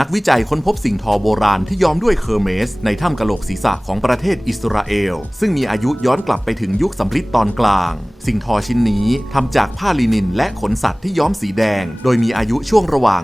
นักวิจัยค้นพบสิ่งทอโบราณที่ย้อมด้วยเคอร์เมส ในถ้ำกะโหลกศีรษะของประเทศอิสราเอล ซึ่งมีอายุย้อนกลับไปถึงยุคสำริดตอนกลาง สิ่งทอชิ้นนี้ทำจากผ้าลินินและขนสัตว์ที่ย้อมสีแดง โดยมีอายุช่วงระหว่าง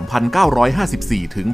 1954 ถึง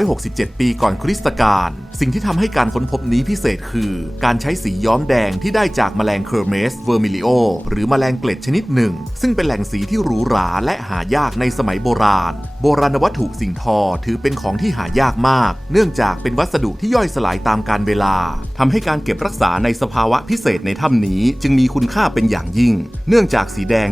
1767 ปีก่อนคริสตกาล สิ่งที่ทำให้การค้นพบนี้พิเศษคือ การใช้สีย้อมแดงที่ได้จากแมลงเคอร์เมสเวอร์มิลิโอหรือแมลงเกล็ดชนิดหนึ่ง ซึ่งเป็นแหล่งสีที่หรูหราและหายากในสมัยโบราณ โบราณวัตถุสิ่งทอถือเป็นของที่หายากมาก เนื่องจากเป็นวัสดุที่ย่อยสลายตามกาลเวลาทำให้การเก็บรักษาในสภาวะพิเศษในถ้ำนี้ จึงมีคุณค่าเป็นอย่างยิ่ง เนื่องจากสีแดง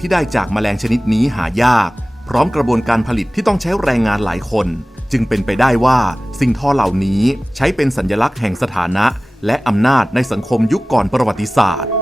ที่ได้จากแมลงชนิดนี้หายาก พร้อมกระบวนการผลิตที่ต้องใช้แรงงานหลายคน จึงเป็นไปได้ว่า สิ่งทอเหล่านี้ใช้เป็นสัญลักษณ์แห่งสถานะ และอำนาจในสังคมยุคก่อนประวัติศาสตร์